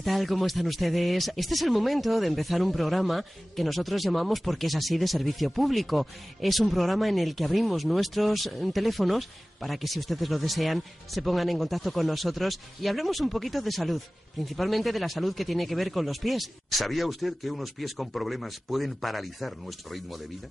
¿Qué tal? ¿Cómo están ustedes? Este es el momento de empezar un programa que nosotros llamamos Porque es así de servicio público. Es un programa en el que abrimos nuestros teléfonos para que si ustedes lo desean se pongan en contacto con nosotros y hablemos un poquito de salud, principalmente de la salud que tiene que ver con los pies. ¿Sabía usted que unos pies con problemas pueden paralizar nuestro ritmo de vida?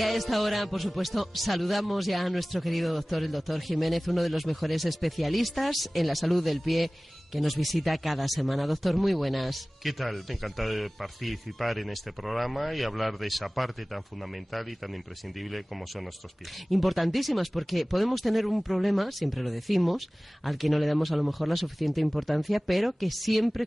Y a esta hora, por supuesto, saludamos ya a nuestro querido doctor, el doctor Jiménez, uno de los mejores especialistas en la salud del pie que nos visita cada semana. Doctor, muy buenas. ¿Qué tal? Encantado de participar en este programa y hablar de esa parte tan fundamental y tan imprescindible como son nuestros pies. Importantísimas, porque podemos tener un problema, siempre lo decimos, al que no le damos a lo mejor la suficiente importancia, pero que siempre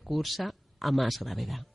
cursa a más gravedad.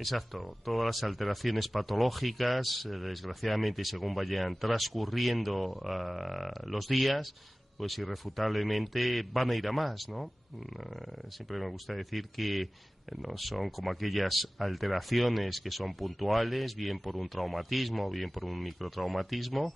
Exacto, todas las alteraciones patológicas, eh, desgraciadamente, según vayan transcurriendo ah, los días, pues irrefutablemente van a ir a más, ¿no? Eh, siempre me gusta decir que eh, no son como aquellas alteraciones que son puntuales, bien por un traumatismo, bien por un microtraumatismo,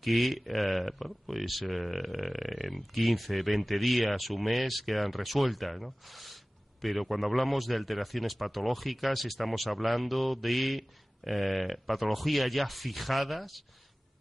que bueno, pues en 15, 20 días, un mes quedan resueltas, ¿no? Pero cuando hablamos de alteraciones patológicas estamos hablando de eh, patologías ya fijadas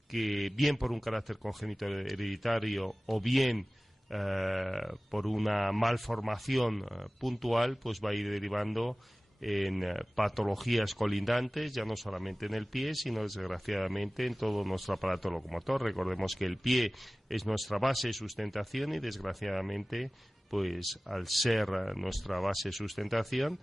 que bien por un carácter congénito hereditario o bien eh, por una malformación eh, puntual, pues va a ir derivando en patologías colindantes, ya no solamente en el pie, sino desgraciadamente en todo nuestro aparato locomotor. Recordemos que el pie es nuestra base de sustentación y desgraciadamente pues al ser eh, nuestra base de sustentación,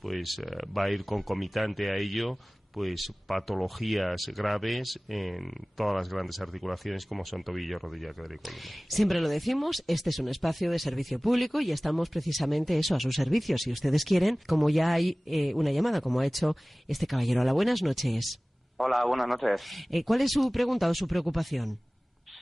pues eh, va a ir concomitante a ello pues patologías graves en todas las grandes articulaciones como son tobillo, rodilla, cadera y columna. Siempre lo decimos, este es un espacio de servicio público y estamos precisamente eso a su servicio. Si ustedes quieren, como ya hay eh, una llamada, como ha hecho este caballero. Hola, buenas noches. Hola, buenas noches. ¿Cuál es su pregunta o su preocupación?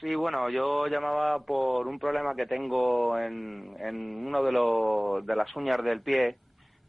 Sí, bueno, yo llamaba por un problema que tengo en, en uno de, los, de las uñas del pie,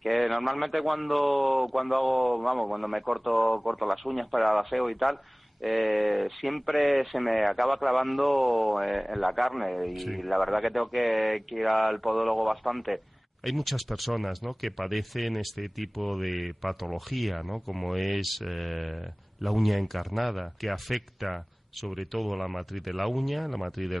que normalmente cuando, cuando hago, vamos, cuando me corto, corto las uñas para el aseo y tal, eh, siempre se me acaba clavando eh, en la carne y la verdad que tengo que, ir al podólogo bastante. Hay muchas personas ¿no? que padecen este tipo de patología, ¿no? como es eh, la uña encarnada, que afecta sobre todo la matriz de la uña. La matriz de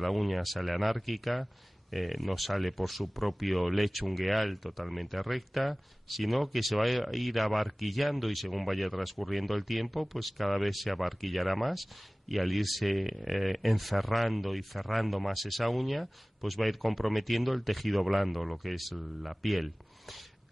la uña sale anárquica, eh, no sale por su propio lecho ungueal totalmente recta, sino que se va a ir abarquillando y según vaya transcurriendo el tiempo, pues cada vez se abarquillará más y al irse eh, encerrando y cerrando más esa uña, pues va a ir comprometiendo el tejido blando, lo que es la piel.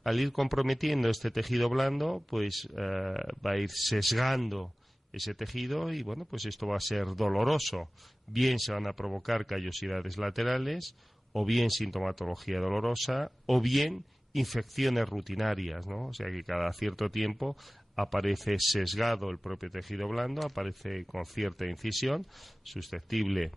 Al ir comprometiendo este tejido blando, pues eh, va a ir sesgando ese tejido y bueno, pues esto va a ser doloroso. Bien se van a provocar callosidades laterales o bien sintomatología dolorosa o bien infecciones rutinarias, ¿no? O sea que cada cierto tiempo aparece sesgado el propio tejido blando, aparece con cierta incisión, susceptible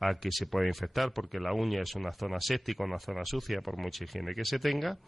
a que se pueda infectar porque la uña es una zona séptica, una zona sucia por mucha higiene que se tenga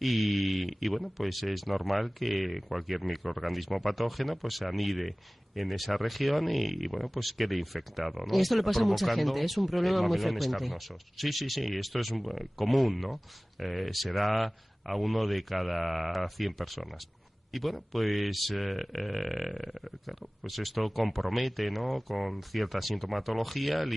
y, bueno, pues es normal que cualquier microorganismo patógeno pues se anide en esa región y, bueno, pues quede infectado. ¿no? Y esto le pasa a mucha gente, es un problema muy frecuente. Sí, sí, sí, esto es común, ¿no? Eh, se da a uno de cada 100 personas. Y bueno, pues, eh, eh, claro, pues esto compromete, ¿no? Con cierta sintomatología, le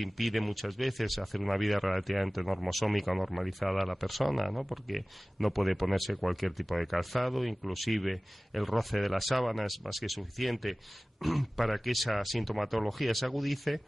impide muchas veces hacer una vida relativamente normosómica o normalizada a la persona, ¿no? Porque no puede ponerse cualquier tipo de calzado, inclusive el roce de las sábanas más que suficiente para que esa sintomatología se agudice.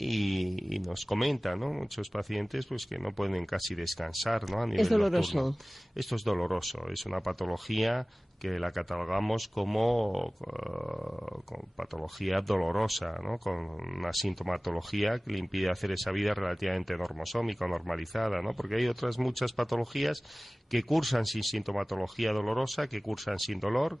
Y, nos comentan, ¿no? Muchos pacientes, pues que no pueden casi descansar, ¿no? A nivel es doloroso. Nocturno. Esto es doloroso, es una patología que la catalogamos como, uh, patología dolorosa, ¿no? con una sintomatología que le impide hacer esa vida relativamente normosómica normalizada, ¿no? porque hay otras muchas patologías que cursan sin sintomatología dolorosa, que cursan sin dolor,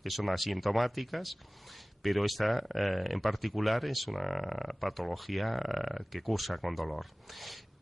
que son asintomáticas, pero esta eh, en particular es una patología eh, que cursa con dolor.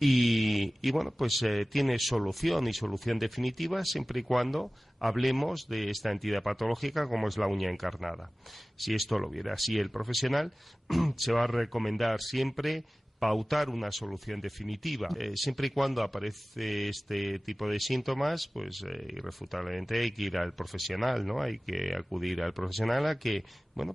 Y, bueno, pues eh, tiene solución y solución definitiva siempre y cuando hablemos de esta entidad patológica como es la uña encarnada. Si esto lo viera así el profesional, se va a recomendar siempre pautar una solución definitiva. Eh, siempre y cuando aparece este tipo de síntomas, pues eh, irrefutablemente hay que ir al profesional, ¿no? Hay que acudir al profesional a que, bueno,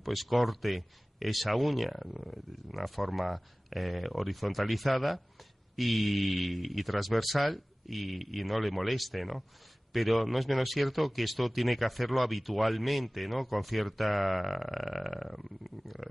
pues corte esa uña de una forma horizontalizada y, transversal y, no le moleste, ¿no? Pero no es menos cierto que esto tiene que hacerlo habitualmente, ¿no? Con cierta,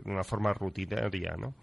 de una forma rutinaria, ¿no?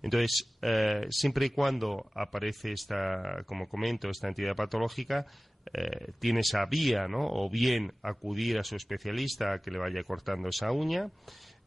Entonces, eh, siempre y cuando aparece esta, como comento, esta entidad patológica, eh, tiene esa vía, ¿no? O bien acudir a su especialista a que le vaya cortando esa uña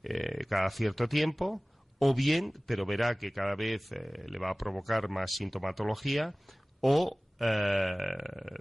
eh, cada cierto tiempo, o bien, pero verá que cada vez eh, le va a provocar más sintomatología, o eh,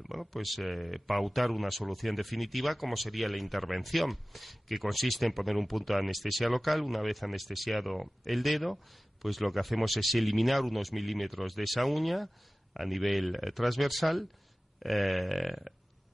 bueno, pues eh, pautar una solución definitiva como sería la intervención, que consiste en poner un punto de anestesia local, una vez anestesiado el dedo, pues lo que hacemos es eliminar unos milímetros de esa uña a nivel transversal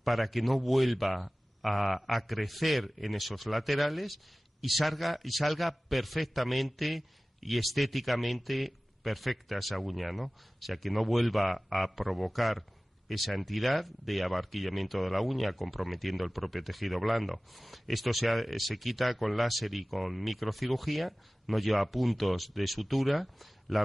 para que no vuelva a crecer en esos laterales y salga, y salga perfectamente y estéticamente perfecta esa uña, ¿no? O sea, que no vuelva a provocar esa entidad de abarquillamiento de la uña, comprometiendo el propio tejido blando. Esto se, se quita con láser y con microcirugía, no lleva puntos de sutura, la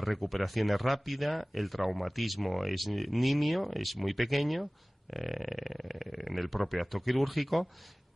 recuperación es rápida, el traumatismo es nimio, es muy pequeño eh, en el propio acto quirúrgico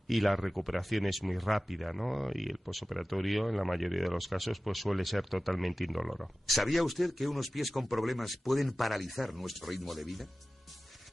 y la recuperación es muy rápida, ¿no? Y el posoperatorio, en la mayoría de los casos, pues suele ser totalmente indoloro. ¿Sabía usted que unos pies con problemas pueden paralizar nuestro ritmo de vida?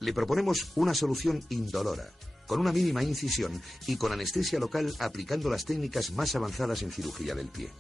Le proponemos una solución indolora, con una mínima incisión y con anestesia local aplicando las técnicas más avanzadas en cirugía del pie.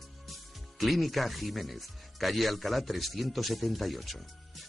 Clínica Jiménez, calle Alcalá 378.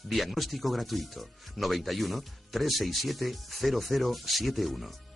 Diagnóstico gratuito 91 367 0071.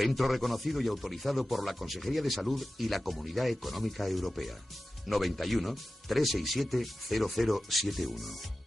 Centro reconocido y autorizado por la Consejería de Salud y la Comunidad Económica Europea. 91 367 0071.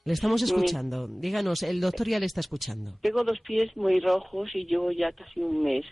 Le estamos escuchando. Díganos, el doctor ya le está escuchando. Tengo dos pies muy rojos y llevo ya casi un mes.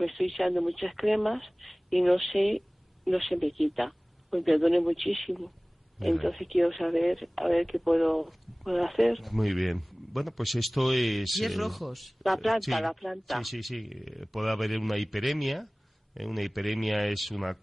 Me estoy echando muchas cremas y no sé, no se me quita. Pues me duele muchísimo. Entonces quiero saber, a ver qué puedo, puedo hacer. Muy bien. Bueno, pues esto es... Pies eh, rojos. La planta, la planta. Sí, sí, sí. Eh, puede haber una hiperemia. Eh, una hiperemia es una,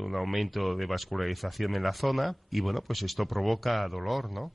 un aumento de vascularización en la zona y bueno, pues esto provoca dolor, ¿no?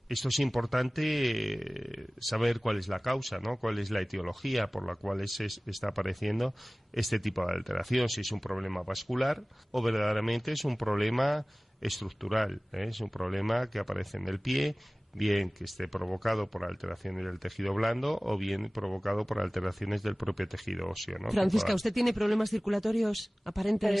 Esto es importante saber cuál es la causa, ¿no? Cuál es la etiología por la cual se está apareciendo este tipo de alteración, si es un problema vascular o verdaderamente es un problema estructural. ¿eh? Es un problema que aparece en el pie, bien que esté provocado por alteraciones del tejido blando o bien provocado por alteraciones del propio tejido óseo. ¿no? Francisca, ¿usted tiene problemas circulatorios aparentes?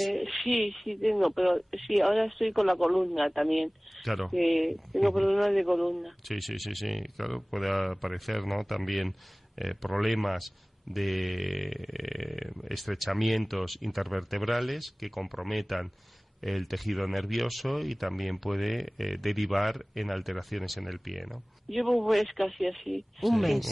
Eh, sí, sí tengo, pero sí, ahora estoy con la columna también. Claro. tengo problemas de columna. Sí, sí, sí, sí, claro, puede aparecer, ¿no? También eh, problemas de estrechamientos intervertebrales que comprometan el tejido nervioso y también puede eh, derivar en alteraciones en el pie, ¿no? Llevo un mes casi así. Un mes.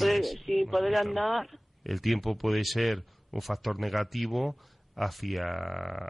Sin poder andar. El tiempo puede ser un factor negativo hacia,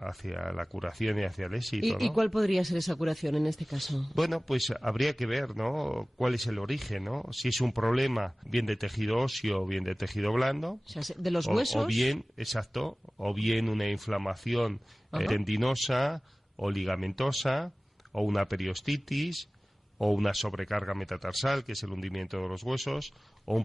hacia la curación y hacia el éxito. ¿Y, cuál podría ser esa curación en este caso? Bueno, pues habría que ver, ¿no? ¿Cuál es el origen, ¿no? Si es un problema bien de tejido óseo o bien de tejido blando. O sea, de los huesos. O, bien, exacto, o bien una inflamación eh, tendinosa o ligamentosa o una periostitis o una sobrecarga metatarsal, que es el hundimiento de los huesos, o un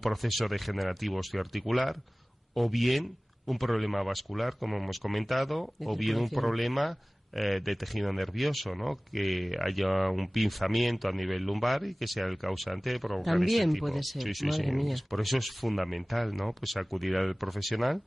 proceso degenerativo osteoarticular, o bien un problema vascular, como hemos comentado, o bien un problema eh, de tejido nervioso, ¿no? Que haya un pinzamiento a nivel lumbar y que sea el causante de provocar También este tipo. puede ser, Sí, sí, madre sí. mía. Por eso es fundamental, ¿no? Pues acudir al profesional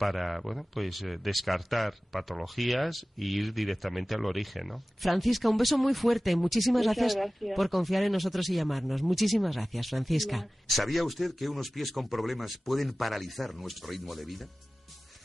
para, bueno, pues eh, descartar patologías e ir directamente al origen, ¿no? Francisca, un beso muy fuerte. Muchísimas gracias. por confiar en nosotros y llamarnos. Muchísimas gracias, Francisca. ¿Sabía usted que unos pies con problemas pueden paralizar nuestro ritmo de vida?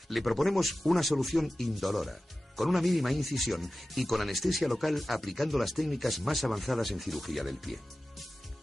Le proponemos una solución indolora, con una mínima incisión y con anestesia local aplicando las técnicas más avanzadas en cirugía del pie.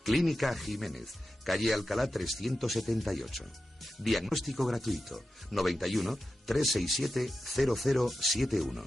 Clínica Jiménez, calle Alcalá 378. Diagnóstico gratuito 91 367 0071.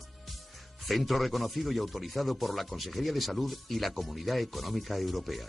Centro reconocido y autorizado por la Consejería de Salud y la Comunidad Económica Europea.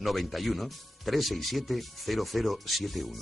91 367 0071.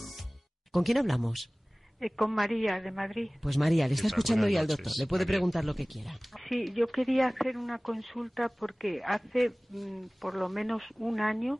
¿Con quién hablamos? Eh, con María de Madrid. Pues María, le está escuchando ya al doctor. Le puede María. preguntar lo que quiera. Sí, yo quería hacer una consulta porque hace mm, por lo menos un año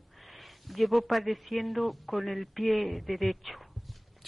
llevo padeciendo con el pie derecho.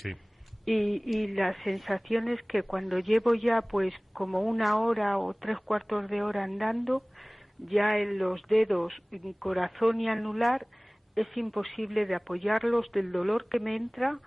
Sí. Y, y las sensaciones que cuando llevo ya pues como una hora o tres cuartos de hora andando, ya en los dedos, en corazón y anular, es imposible de apoyarlos del dolor que me entra.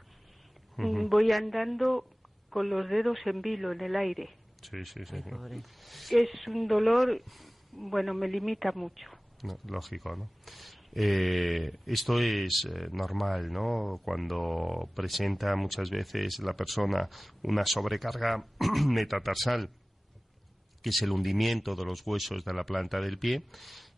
Voy andando con los dedos en vilo en el aire. Sí, sí, sí. Ay. Es un dolor, bueno, me limita mucho. No, lógico, ¿no? Eh, esto es eh, normal, ¿no? Cuando presenta muchas veces la persona una sobrecarga metatarsal, que es el hundimiento de los huesos de la planta del pie,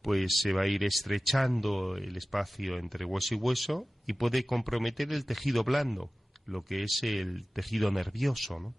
pues se va a ir estrechando el espacio entre hueso y hueso y puede comprometer el tejido blando, lo que es el tejido nervioso, ¿no?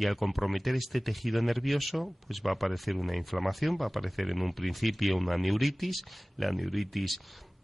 Y al comprometer este tejido nervioso, pues va a aparecer una inflamación, va a aparecer en un principio una neuritis. La neuritis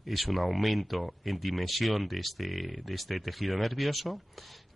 es un aumento en dimensión de este, de este tejido nervioso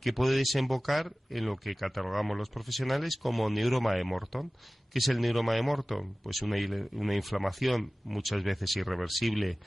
que puede desembocar en lo que catalogamos los profesionales como neuroma de Morton. ¿Qué es el neuroma de Morton? Pues una, una inflamación muchas veces irreversible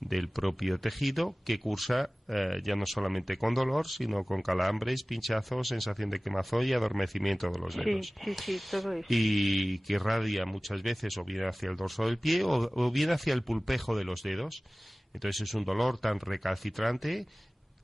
del propio tejido que cursa eh, ya no solamente con dolor, sino con calambres, pinchazos, sensación de quemazón y adormecimiento de los Sí, dedos sí, sí, todo eso. y que irradia muchas veces o bien hacia el dorso del pie o, o bien hacia el pulpejo de los dedos. Entonces es un dolor tan recalcitrante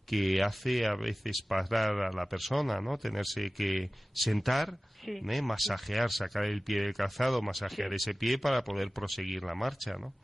que hace a veces parar a la persona, ¿no? Tenerse que sentar, Sí. ¿eh? masajear, sacar el pie del calzado, masajear ese pie para poder proseguir la marcha, ¿no?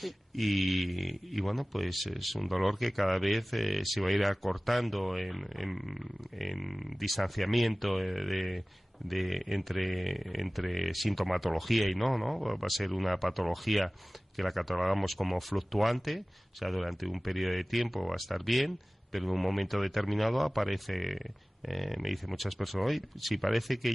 Sí. Y, y bueno, pues es un dolor que cada vez eh, se va a ir acortando en, en- en distanciamiento eh, de, de- entre, entre sintomatología y no, ¿no? Va a ser una patología que la catalogamos como fluctuante, o sea, durante un periodo de tiempo va a estar bien, pero en un momento determinado aparece, eh, me dicen muchas personas, "Oye, si parece que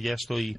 ya estoy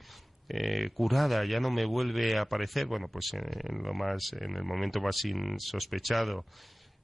eh, curada, ya no me vuelve a aparecer, bueno, pues en, en lo más, en el momento más insospechado,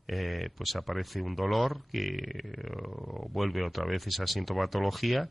eh, pues aparece un dolor que eh, vuelve otra vez esa sintomatología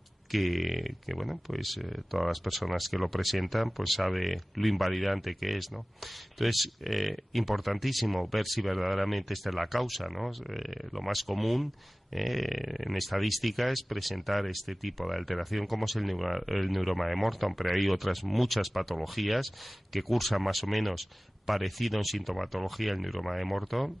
que, bueno pues eh, todas las personas que lo presentan pues sabe lo invalidante que es no entonces eh, importantísimo ver si verdaderamente esta es la causa no Eh, lo más común eh, en estadística es presentar este tipo de alteración como es el, neura- el neuroma de Morton pero hay otras muchas patologías que cursan más o menos parecido en sintomatología el neuroma de Morton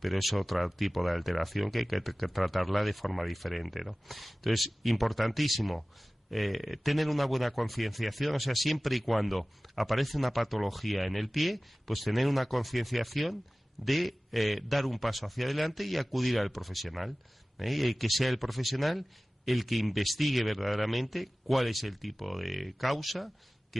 pero es otro tipo de alteración que hay que, tratarla de forma diferente. ¿no? Entonces, importantísimo eh, tener una buena concienciación, o sea, siempre y cuando aparece una patología en el pie, pues tener una concienciación de eh, dar un paso hacia adelante y acudir al profesional. ¿eh? Y que sea el profesional el que investigue verdaderamente cuál es el tipo de causa que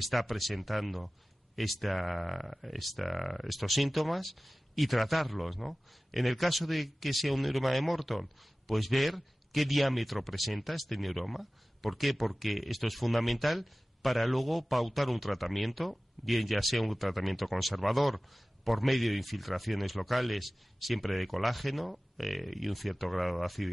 está presentando esta, esta- estos síntomas y tratarlos, ¿no? En el caso de que sea un neuroma de Morton, pues ver qué diámetro presenta este neuroma. ¿Por qué? Porque esto es fundamental para luego pautar un tratamiento, bien ya sea un tratamiento conservador por medio de infiltraciones locales, siempre de colágeno eh, y un cierto grado de ácido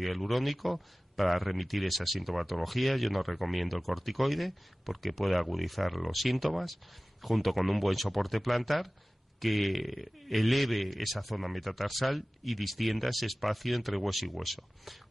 hialurónico, para remitir esa sintomatología. Yo no recomiendo el corticoide porque puede agudizar los síntomas junto con un buen soporte plantar, que eleve esa zona metatarsal y distienda ese espacio entre hueso y hueso.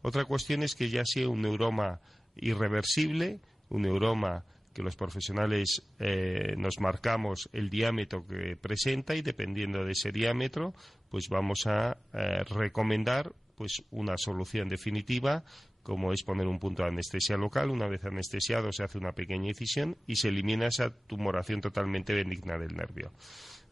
Otra cuestión es que ya sea un neuroma irreversible, un neuroma que los profesionales eh, nos marcamos el diámetro que presenta y dependiendo de ese diámetro, pues vamos a eh, recomendar pues una solución definitiva como es poner un punto de anestesia local. Una vez anestesiado se hace una pequeña incisión y se elimina esa tumoración totalmente benigna del nervio.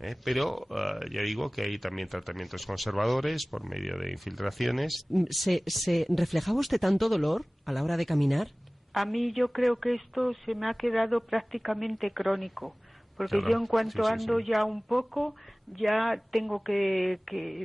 ¿Eh? Pero ya digo que hay también tratamientos conservadores por medio de infiltraciones. ¿Se, ¿Se reflejaba usted tanto dolor a la hora de caminar? A mí yo creo que esto se me ha quedado prácticamente crónico, porque yo en cuanto ando ya un poco, ya tengo que,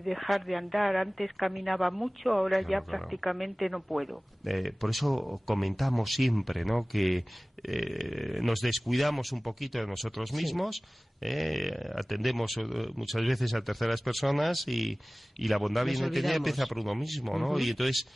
dejar de andar. Antes caminaba mucho, ahora ya prácticamente no puedo. Eh, por eso comentamos siempre ¿no? que eh, nos descuidamos un poquito de nosotros mismos, eh, atendemos muchas veces a terceras personas y, la bondad viene que empieza por uno mismo. ¿no? Y entonces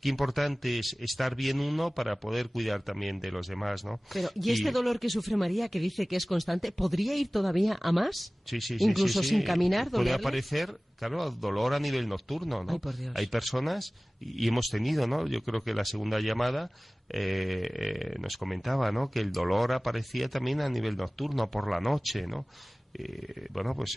qué importante es estar bien uno para poder cuidar también de los demás, ¿no? Pero, ¿y, este dolor que sufre María, que dice que es constante, podría ir todavía a más? Sí, sí, sí. Incluso sin caminar, Puede aparecer, claro, dolor a nivel nocturno, ¿no? Hay personas, y, hemos tenido, ¿no? Yo creo que la segunda llamada eh, eh, nos comentaba, ¿no? Que el dolor aparecía también a nivel nocturno, por la noche, ¿no? Eh, bueno, pues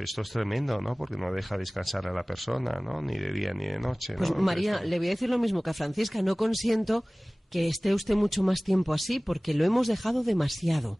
esto es tremendo, ¿no? Porque no deja descansar a la persona, ¿no? Ni de día ni de noche. Pues María, le voy a decir lo mismo que a Francisca. No consiento que esté usted mucho más tiempo así porque lo hemos dejado demasiado.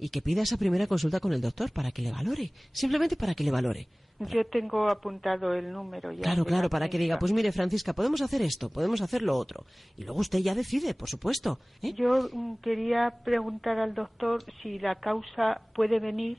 Y que pida esa primera consulta con el doctor para que le valore. Simplemente para que le valore. Yo tengo apuntado el número ya. Claro, claro, para que diga, pues mire, Francisca, podemos hacer esto, podemos hacer lo otro. Y luego usted ya decide, por supuesto. ¿eh? Yo mm, quería preguntar al doctor si la causa puede venir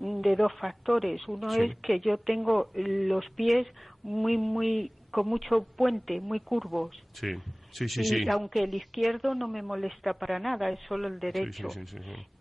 de dos factores. Uno es que yo tengo los pies muy, muy, con mucho puente, muy curvos. Sí, sí, sí. Y aunque el izquierdo no me molesta para nada, es solo el derecho.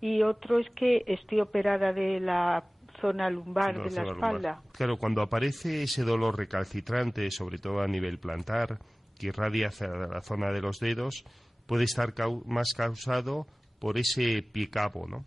y otro es que estoy operada de la zona lumbar de la, espalda. Claro, cuando aparece ese dolor recalcitrante, sobre todo a nivel plantar, que irradia hacia la zona de los dedos, puede estar más causado por ese pie cabo, ¿no?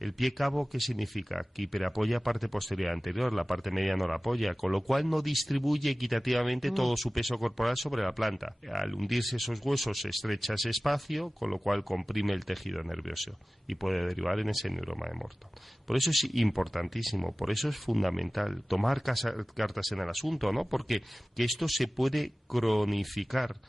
El pie cabo, ¿qué significa? Que hiperapoya parte posterior anterior, la parte media no la apoya, con lo cual no distribuye equitativamente mm. todo su peso corporal sobre la planta. Al hundirse esos huesos se estrecha ese espacio, con lo cual comprime el tejido nervioso y puede derivar en ese neuroma de Morton. Por eso es importantísimo, por eso es fundamental tomar cartas en el asunto, ¿no? Porque esto se puede cronificar,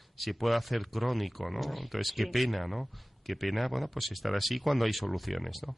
se puede hacer crónico, ¿no? Entonces, qué pena, ¿no? Qué pena, bueno, pues estar así cuando hay soluciones, ¿no?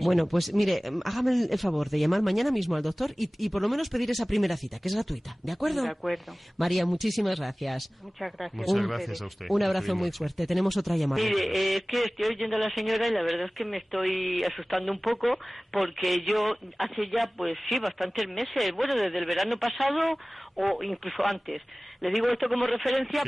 Bueno, pues mire, hágame el favor de llamar mañana mismo al doctor y, por lo menos pedir esa primera cita, que es gratuita. ¿De acuerdo? De acuerdo. María, muchísimas gracias. Muchas gracias. Muchas gracias a usted. Un abrazo muy fuerte. Tenemos otra llamada. Mire, es que estoy oyendo a la señora y la verdad es que me estoy asustando un poco porque yo hace ya, pues sí, bastantes meses, bueno, desde el verano pasado o incluso antes. Le digo esto como referencia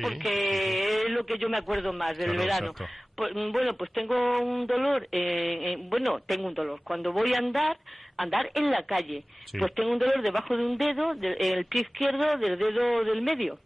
porque es lo que yo me acuerdo más del verano. Pues, bueno, pues tengo un dolor, eh, bueno, tengo un dolor. Cuando voy a andar, andar en la calle, pues tengo un dolor debajo de un dedo, del el pie izquierdo del dedo del medio.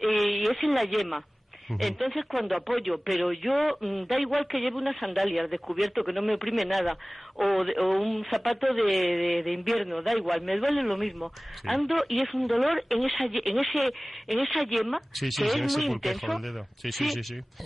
Eh, y es en la yema. Entonces cuando apoyo, pero yo mm, da igual que lleve unas sandalias descubierto que no me oprime nada o, un zapato de, invierno, da igual, me duele lo mismo. Ando y es un dolor en esa en ese en esa yema que es muy intenso.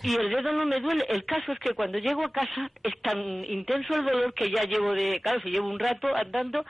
y el dedo no me duele. El caso es que cuando llego a casa es tan intenso el dolor que ya llevo de, claro, si llevo un rato andando,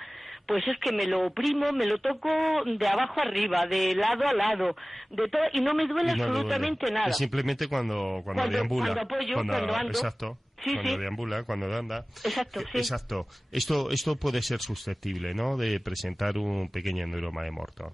pues es que me lo oprimo, me lo toco de abajo arriba, de lado a lado, de todo, y no me duele absolutamente nada. Es simplemente cuando, cuando, deambula. Cuando apoyo, cuando, ando. Exacto. Cuando deambula, cuando anda. Exacto, sí. Exacto. Esto, esto puede ser susceptible, ¿no? De presentar un pequeño neuroma de morto.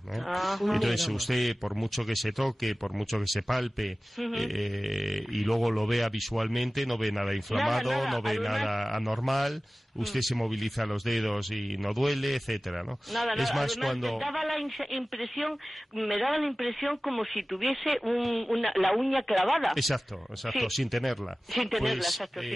Entonces, usted, por mucho que se toque, por mucho que se palpe, eh, y luego lo vea visualmente, no ve nada inflamado, no ve nada anormal, usted se moviliza los dedos y no duele, etcétera, ¿no? Nada, es más cuando me daba la impresión, me daba la impresión como si tuviese una, la uña clavada. Exacto, exacto, sin tenerla. Sin tenerla, pues, exacto. Eh,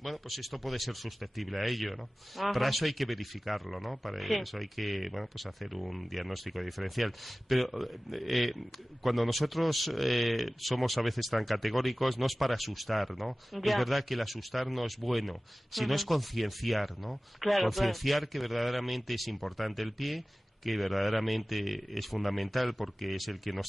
bueno, pues esto puede ser susceptible a ello, ¿no? Para eso hay que verificarlo, ¿no? Para eso hay que, bueno, pues hacer un diagnóstico diferencial. Pero eh, cuando nosotros eh, somos a veces tan categóricos, no es para asustar, ¿no? Es verdad que el asustar no es bueno, si no es conciencia concienciar, ¿no? Claro, concienciar que verdaderamente es importante el pie, que verdaderamente es fundamental porque es el que nos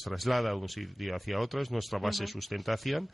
traslada de un sitio hacia otro, es nuestra base de sustentación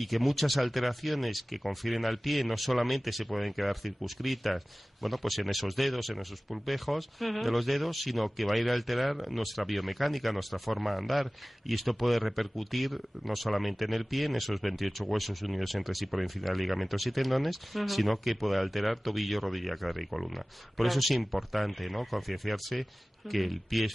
y que muchas alteraciones que confieren al pie no solamente se pueden quedar circunscritas, bueno, pues en esos dedos, en esos pulpejos de los dedos, sino que va a ir a alterar nuestra biomecánica, nuestra forma de andar y esto puede repercutir no solamente en el pie, en esos 28 huesos unidos entre sí por encima de ligamentos y tendones, sino que puede alterar tobillo, rodilla, cadera y columna. Por eso es importante, ¿no?, concienciarse que el pie es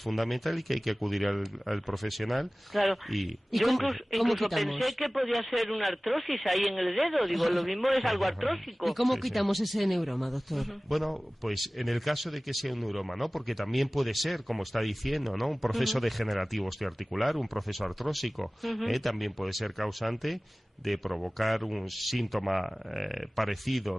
fundamental y que hay que acudir al, profesional. Claro. Y, Yo incluso, pensé que podía ser una artrosis ahí en el dedo. Digo, lo mismo es algo artrósico. ¿Y cómo quitamos ese neuroma, doctor? Bueno, pues en el caso de que sea un neuroma, ¿no? Porque también puede ser, como está diciendo, ¿no? Un proceso degenerativo osteoarticular, un proceso artrósico. ¿eh? También puede ser causante de provocar un síntoma eh, parecido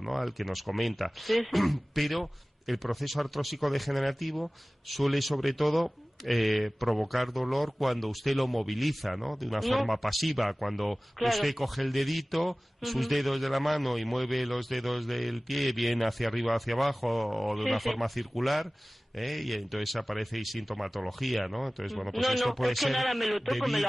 ¿no? al que nos comenta. Pero el proceso artrósico degenerativo suele sobre todo eh, provocar dolor cuando usted lo moviliza, ¿no? De una forma pasiva, cuando usted coge el dedito, sus dedos de la mano y mueve los dedos del pie bien hacia arriba, hacia abajo o de una forma circular, ¿eh? y entonces aparece ahí sintomatología, ¿no? Entonces, bueno, pues no, esto no, puede es ser que nada, me lo toco, me lo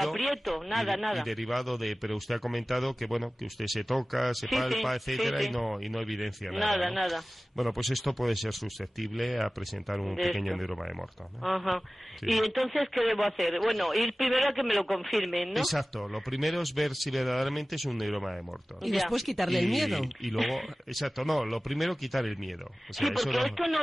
aprieto, nada, y, nada. Y derivado de, pero usted ha comentado que, bueno, que usted se toca, se palpa, etcétera, y no y no evidencia nada. Nada, nada. Bueno, pues esto puede ser susceptible a presentar un pequeño neuroma de morto. ¿no? Ajá. ¿Y entonces qué debo hacer? Bueno, ir primero a que me lo confirmen, ¿no? Exacto. Lo primero es ver si verdaderamente es un neuroma de morto. Y después quitarle el miedo. Y luego, exacto, no, lo primero quitar el miedo. O sea, sí, porque eso no- esto no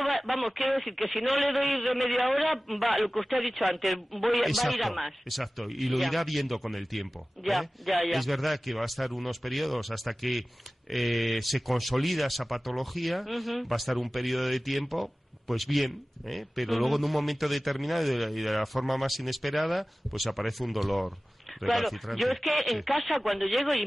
va, vamos, quiero decir que si no le doy remedio ahora, va, lo que usted ha dicho antes, voy, a- va a ir a más. Exacto, y lo Ya. irá viendo con el tiempo. Ya, ¿eh? ya, ya. Es verdad que va a estar unos periodos hasta que eh, se consolida esa patología, va a estar un periodo de tiempo, pues bien, ¿eh? pero luego en un momento determinado de, y de la forma más inesperada, pues aparece un dolor. Claro, yo es que en Sí. casa cuando llego y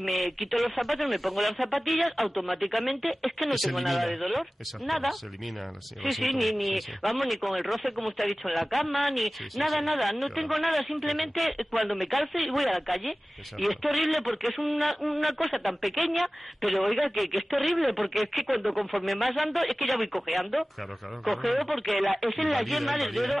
me quito los zapatos, me pongo las zapatillas, automáticamente es que no Se tengo elimina. nada de dolor, Exacto, nada. Se elimina. Sí, Sí, sí, ni, ni, vamos, ni con el roce como usted ha dicho en la cama, ni Sí, sí, nada, sí. nada, no Claro. tengo nada, simplemente cuando me calce y voy a la calle. Exacto. Y es terrible porque es una, una cosa tan pequeña, pero oiga, que, que es terrible porque es que cuando conforme más ando, es que ya voy cojeando. Claro, claro, claro. Cojeo porque la- es en la yema del dedo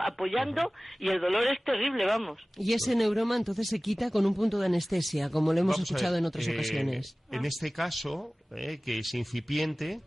apoyando y el dolor es terrible, vamos. Y ese neuroma entonces se quita con un punto de anestesia, como lo hemos Vamos escuchado ver, en otras eh, ocasiones. En este caso, eh, que es incipiente,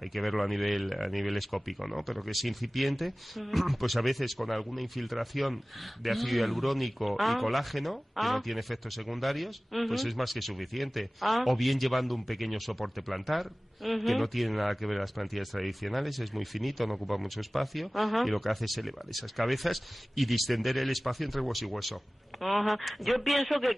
hay que verlo a nivel a nivel escópico, ¿no? Pero que es incipiente, pues a veces con alguna infiltración de ácido hialurónico Ah. y colágeno, que Ah. no tiene efectos secundarios, pues es más que suficiente. Ah. O bien llevando un pequeño soporte plantar, que no tiene nada que ver las plantillas tradicionales, es muy finito, no ocupa mucho espacio, y lo que hace es elevar esas cabezas y distender el espacio entre hueso y hueso. Ajá. Yo pienso que,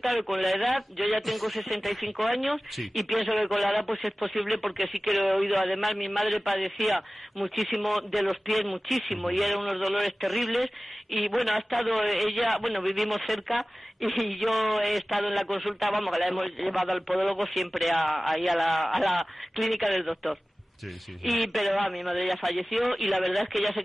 claro, con la edad, yo ya tengo 65 años Sí. y pienso que con la edad pues es posible porque sí que lo he oído. Además, mi madre padecía muchísimo de los pies, muchísimo, y eran unos dolores terribles. Y bueno, ha estado ella, bueno, vivimos cerca y yo he estado en la consulta, vamos, que la hemos llevado al podólogo siempre a- ahí a la, a la clínica del doctor. Sí, sí, sí. Y, pero ah, mi madre ya falleció y la verdad es que ella se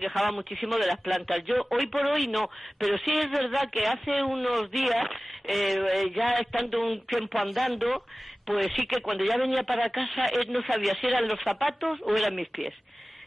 quejaba muchísimo de las plantas. Yo hoy por hoy no, pero sí es verdad que hace unos días, eh, eh, ya estando un tiempo andando, pues sí que cuando ya venía para casa eh, no sabía si eran los zapatos o eran mis pies.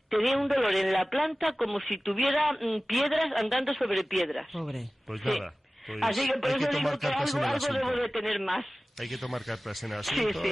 Tenía un dolor en la planta como si tuviera mm, piedras andando sobre piedras. Pobre. Pues Sí. nada. pues Así que por hay eso que digo tomar que cartas algo, en el algo debo de tener más. Hay que tomar cartas en el Sí, asunto sí.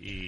Y, y-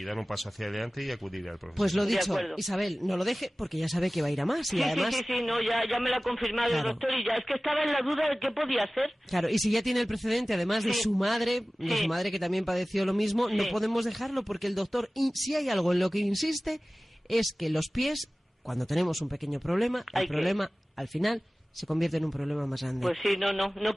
y dar un paso hacia adelante y acudir al profesor. Pues lo dicho. Isabel, no lo deje porque ya sabe que va a ir a más. Y Sí, además, sí, sí, sí, no, ya, ya me lo ha confirmado Claro. el doctor y ya es que estaba en la duda de qué podía hacer. claro, y si ya tiene el precedente, además de su madre, de su madre que también padeció lo mismo, no podemos dejarlo porque el doctor, si hay algo en lo que insiste, es que los pies, cuando tenemos un pequeño problema, el Hay que- problema al final se convierte en un problema más grande. Pues sí, no, no, no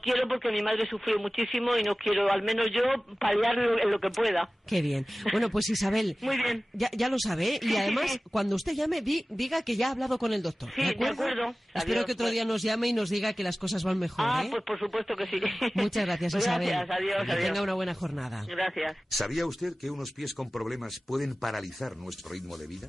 quiero porque mi madre sufrió muchísimo y no quiero, al menos yo, paliarlo en lo que pueda. Qué bien. Bueno, pues Isabel, Muy bien. ya, ya lo sabe, y sí, además, sí. cuando usted llame, di- diga que ya ha hablado con el doctor. Sí, de acuerdo. Espero Adiós, que otro pues. día nos llame y nos diga que las cosas van mejor. Ah, ¿eh? pues por supuesto que sí. Muchas gracias, Pues Isabel. Gracias, adiós, que adiós. tenga una buena jornada. Gracias. ¿Sabía usted que unos pies con problemas pueden paralizar nuestro ritmo de vida?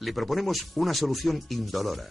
Le proponemos una solución indolora,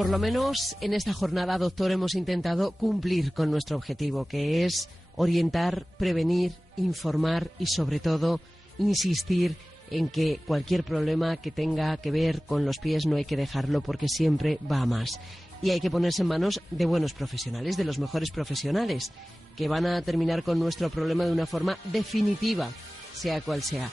Por lo menos en esta jornada, doctor, hemos intentado cumplir con nuestro objetivo, que es orientar, prevenir, informar y, sobre todo, insistir en que cualquier problema que tenga que ver con los pies no hay que dejarlo porque siempre va a más. Y hay que ponerse en manos de buenos profesionales, de los mejores profesionales, que van a terminar con nuestro problema de una forma definitiva, sea cual sea.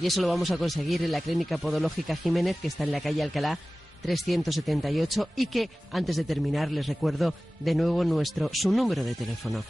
Y eso lo vamos a conseguir en la Clínica Podológica Jiménez, que está en la calle Alcalá 378 y que antes de terminar les recuerdo de nuevo nuestro su número de teléfono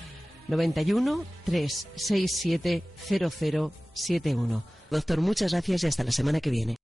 91 367 0071. Doctor, muchas gracias y hasta la semana que viene.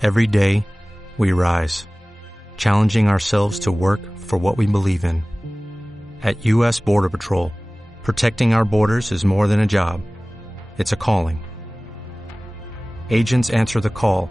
Every day we rise, challenging ourselves to work for what we believe in. At US Border Patrol, protecting our borders is more than a job. It's a calling. Agents answer the call